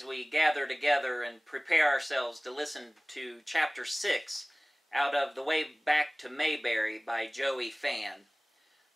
as we gather together and prepare ourselves to listen to chapter 6 out of The Way Back to Mayberry by Joey Fann.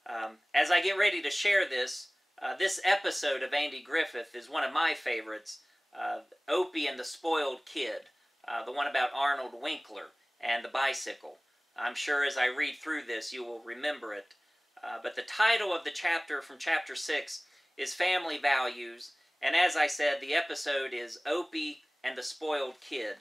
Um, as I get ready to share this, uh, this episode of Andy Griffith is one of my favorites uh, Opie and the Spoiled Kid, uh, the one about Arnold Winkler and the bicycle. I'm sure as I read through this you will remember it. Uh, but the title of the chapter from chapter 6 is Family Values, and as I said, the episode is Opie and the Spoiled Kid.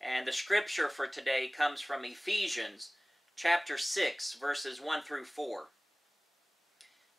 And the scripture for today comes from Ephesians chapter 6, verses 1 through 4.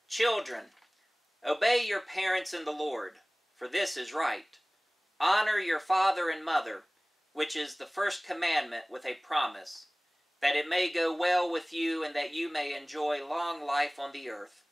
Children, obey your parents in the Lord, for this is right. Honor your father and mother, which is the first commandment with a promise, that it may go well with you and that you may enjoy long life on the earth.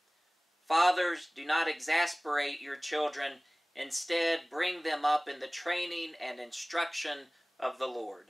Fathers, do not exasperate your children, instead, bring them up in the training and instruction of the Lord.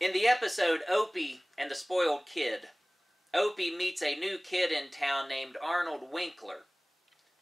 In the episode Opie and the Spoiled Kid, Opie meets a new kid in town named Arnold Winkler.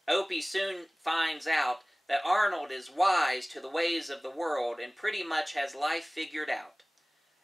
Opie soon finds out that Arnold is wise to the ways of the world and pretty much has life figured out.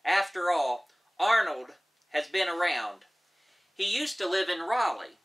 After all, Arnold has been around. He used to live in Raleigh.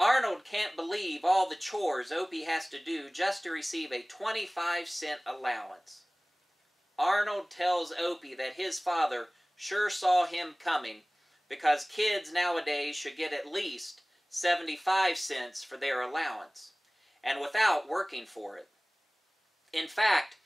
Arnold can't believe all the chores Opie has to do just to receive a 25 cent allowance. Arnold tells Opie that his father sure saw him coming because kids nowadays should get at least 75 cents for their allowance and without working for it. In fact,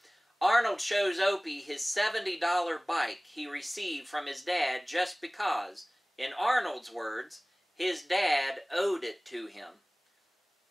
Arnold shows Opie his $70 bike he received from his dad just because, in Arnold's words, his dad owed it to him.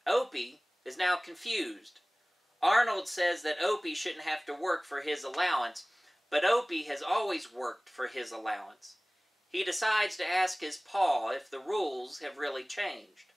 Opie is now confused. Arnold says that Opie shouldn't have to work for his allowance, but Opie has always worked for his allowance. He decides to ask his pa if the rules have really changed.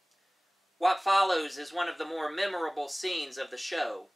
What follows is one of the more memorable scenes of the show.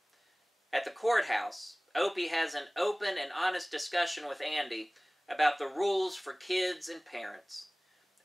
At the courthouse, Opie has an open and honest discussion with Andy about the rules for kids and parents.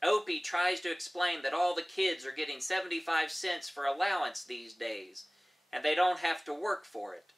Opie tries to explain that all the kids are getting 75 cents for allowance these days, and they don't have to work for it.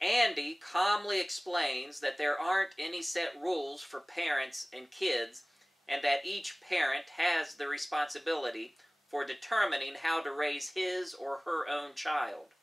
Andy calmly explains that there aren't any set rules for parents and kids, and that each parent has the responsibility for determining how to raise his or her own child.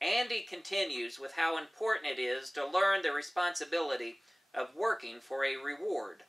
Andy continues with how important it is to learn the responsibility of working for a reward.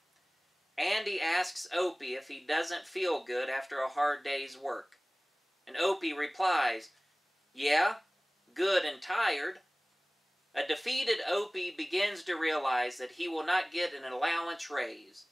Andy asks Opie if he doesn't feel good after a hard day's work. And Opie replies, Yeah, good and tired. A defeated Opie begins to realize that he will not get an allowance raise,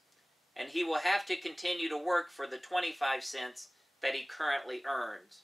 and he will have to continue to work for the 25 cents that he currently earns.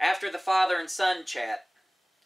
After the father and son chat,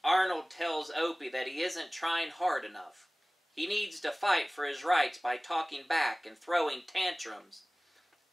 Arnold tells Opie that he isn't trying hard enough. He needs to fight for his rights by talking back and throwing tantrums.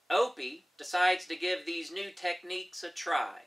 Opie decides to give these new techniques a try.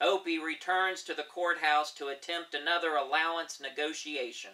Opie returns to the courthouse to attempt another allowance negotiation.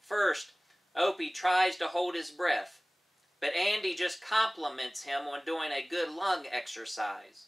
First, Opie tries to hold his breath, but Andy just compliments him on doing a good lung exercise.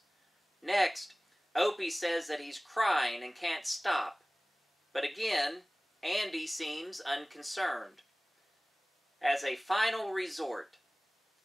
Next, Opie says that he's crying and can't stop. But again, Andy seems unconcerned. As a final resort,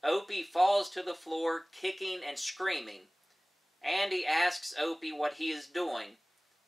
Opie falls to the floor kicking and screaming. Andy asks Opie what he is doing,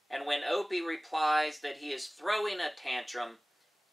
and when Opie replies that he is throwing a tantrum,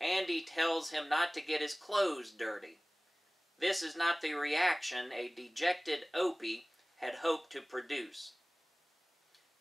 Andy tells him not to get his clothes dirty. This is not the reaction a dejected Opie had hoped to produce.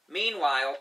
Meanwhile,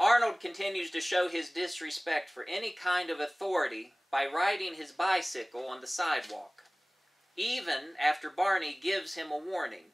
Arnold continues to show his disrespect for any kind of authority by riding his bicycle on the sidewalk, even after Barney gives him a warning.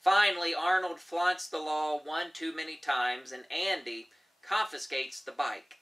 Finally, Arnold flaunts the law one too many times, and Andy confiscates the bike.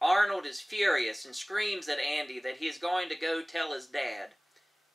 Arnold is furious and screams at Andy that he is going to go tell his dad.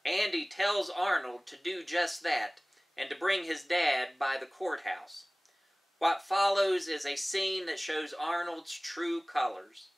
Andy tells Arnold to do just that and to bring his dad by the courthouse. What follows is a scene that shows Arnold's true colors.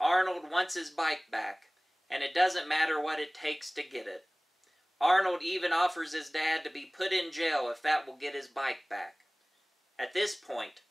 Arnold wants his bike back, and it doesn't matter what it takes to get it. Arnold even offers his dad to be put in jail if that will get his bike back. At this point,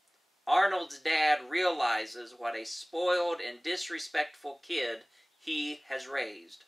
Arnold's dad realizes what a spoiled and disrespectful kid he has raised.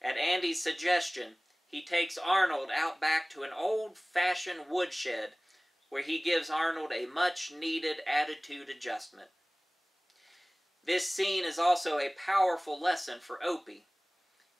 At Andy's suggestion, he takes Arnold out back to an old fashioned woodshed where he gives Arnold a much needed attitude adjustment. This scene is also a powerful lesson for Opie.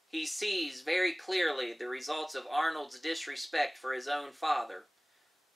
He sees very clearly the results of Arnold's disrespect for his own father.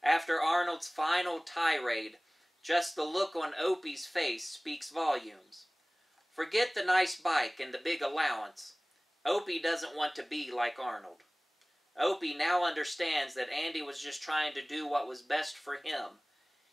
After Arnold's final tirade, just the look on Opie's face speaks volumes. Forget the nice bike and the big allowance. Opie doesn't want to be like Arnold. Opie now understands that Andy was just trying to do what was best for him.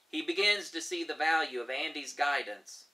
He begins to see the value of Andy's guidance.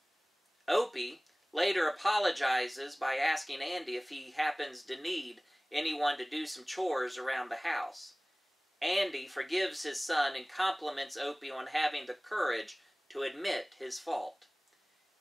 Opie later apologizes by asking Andy if he happens to need anyone to do some chores around the house. Andy forgives his son and compliments Opie on having the courage to admit his fault.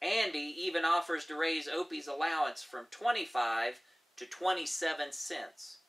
Andy even offers to raise Opie's allowance from 25 to 27 cents.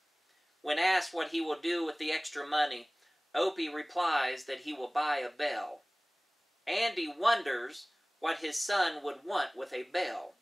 When asked what he will do with the extra money, Opie replies that he will buy a bell. Andy wonders what his son would want with a bell.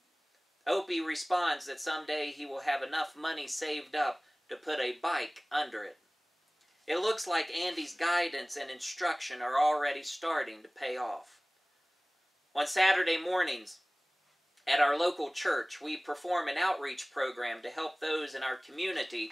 Opie responds that someday he will have enough money saved up to put a bike under it. It looks like Andy's guidance and instruction are already starting to pay off. On Saturday mornings, at our local church, we perform an outreach program to help those in our community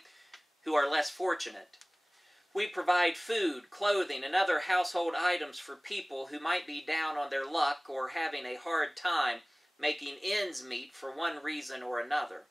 who are less fortunate. We provide food, clothing, and other household items for people who might be down on their luck or having a hard time making ends meet for one reason or another.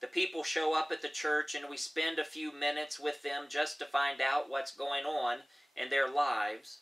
The people show up at the church and we spend a few minutes with them just to find out what's going on in their lives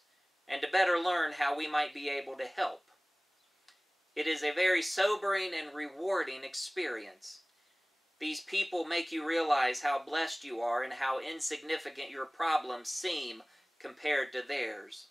and to better learn how we might be able to help. It is a very sobering and rewarding experience. These people make you realize how blessed you are and how insignificant your problems seem compared to theirs.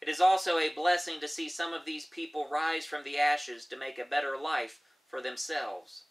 It is also a blessing to see some of these people rise from the ashes to make a better life for themselves.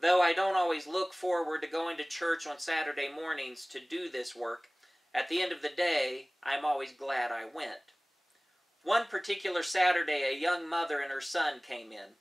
Though I don't always look forward to going to church on Saturday mornings to do this work, at the end of the day, I'm always glad I went. One particular Saturday, a young mother and her son came in.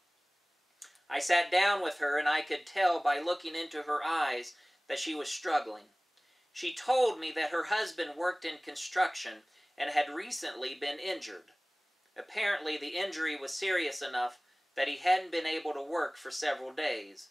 I sat down with her, and I could tell by looking into her eyes that she was struggling. She told me that her husband worked in construction and had recently been injured. Apparently, the injury was serious enough that he hadn't been able to work for several days.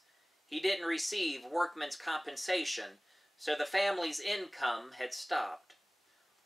He didn't receive workman's compensation, so the family's income had stopped.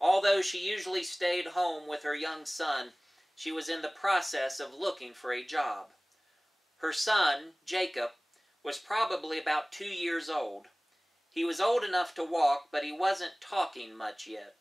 Although she usually stayed home with her young son, she was in the process of looking for a job. Her son, Jacob, was probably about two years old. He was old enough to walk, but he wasn't talking much yet.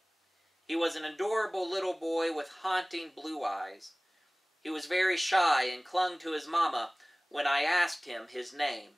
He was an adorable little boy with haunting blue eyes. He was very shy and clung to his mamma when I asked him his name.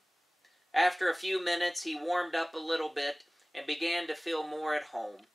After a few minutes, he warmed up a little bit and began to feel more at home.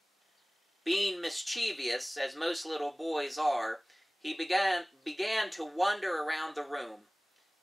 Being mischievous, as most little boys are, he began, began to wander around the room.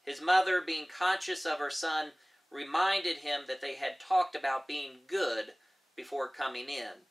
His mother, being conscious of her son, reminded him that they had talked about being good before coming in.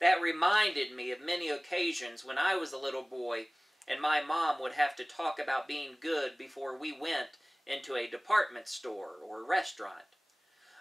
That reminded me of many occasions when I was a little boy and my mom would have to talk about being good before we went into a department store or restaurant.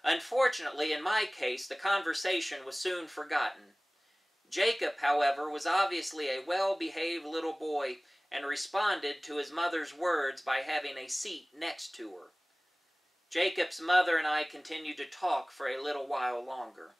Unfortunately, in my case, the conversation was soon forgotten. Jacob, however, was obviously a well behaved little boy and responded to his mother's words by having a seat next to her. Jacob's mother and I continued to talk for a little while longer.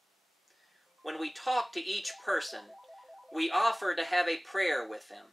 When we talk to each person, we offer to have a prayer with them.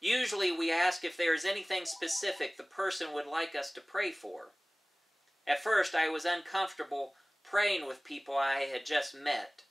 Usually we ask if there is anything specific the person would like us to pray for. At first I was uncomfortable praying with people I had just met,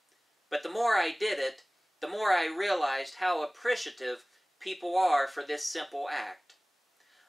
but the more I did it, the more I realized how appreciative people are for this simple act.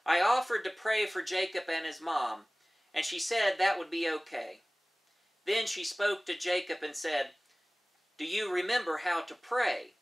I offered to pray for Jacob and his mom, and she said that would be okay. Then she spoke to Jacob and said, Do you remember how to pray?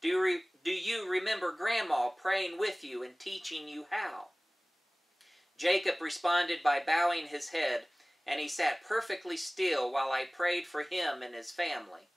Do you, re- do you remember Grandma praying with you and teaching you how? Jacob responded by bowing his head, and he sat perfectly still while I prayed for him and his family.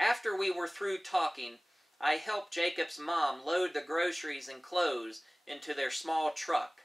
After we were through talking, I helped Jacob's mom load the groceries and clothes into their small truck,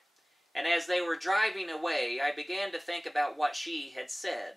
and as they were driving away, I began to think about what she had said.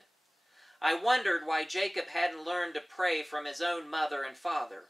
I wondered why Jacob hadn't learned to pray from his own mother and father.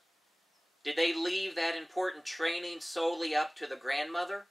Did they leave that important training solely up to the grandmother?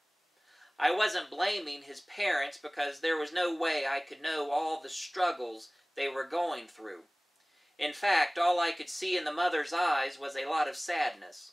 I wasn't blaming his parents because there was no way I could know all the struggles they were going through. In fact, all I could see in the mother's eyes was a lot of sadness.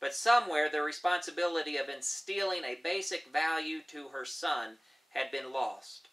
But somewhere the responsibility of instilling a basic value to her son had been lost.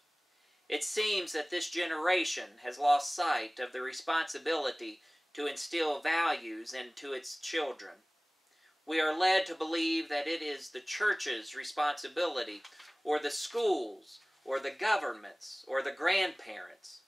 It seems that this generation has lost sight of the responsibility to instill values into its children. We are led to believe that it is the church's responsibility, or the schools, or the government's, or the grandparents.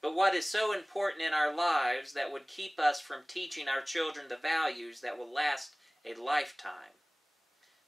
But what is so important in our lives that would keep us from teaching our children the values that will last a lifetime?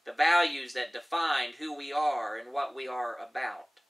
The values that define who we are and what we are about.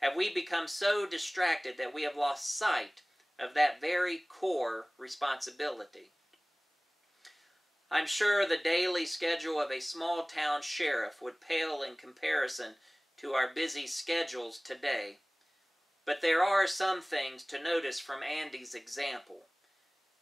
Have we become so distracted that we have lost sight of that very core responsibility? I'm sure the daily schedule of a small town sheriff would pale in comparison to our busy schedules today. But there are some things to notice from Andy's example.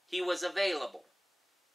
He was available.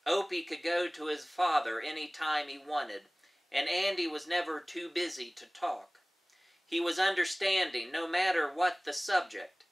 Opie could go to his father any time he wanted, and Andy was never too busy to talk. He was understanding no matter what the subject.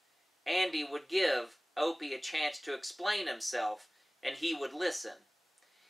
Andy would give Opie a chance to explain himself, and he would listen.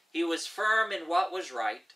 He was firm in what was right.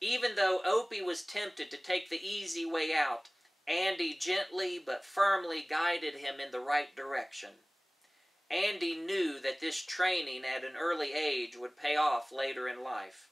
Even though Opie was tempted to take the easy way out, Andy gently but firmly guided him in the right direction. Andy knew that this training at an early age would pay off later in life.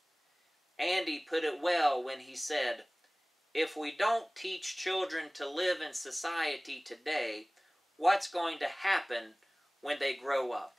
Andy put it well when he said, If we don't teach children to live in society today, what's going to happen when they grow up?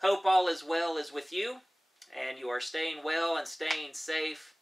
Hope all is well is with you, and you are staying well and staying safe.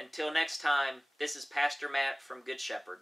Until next time, this is Pastor Matt from Good Shepherd.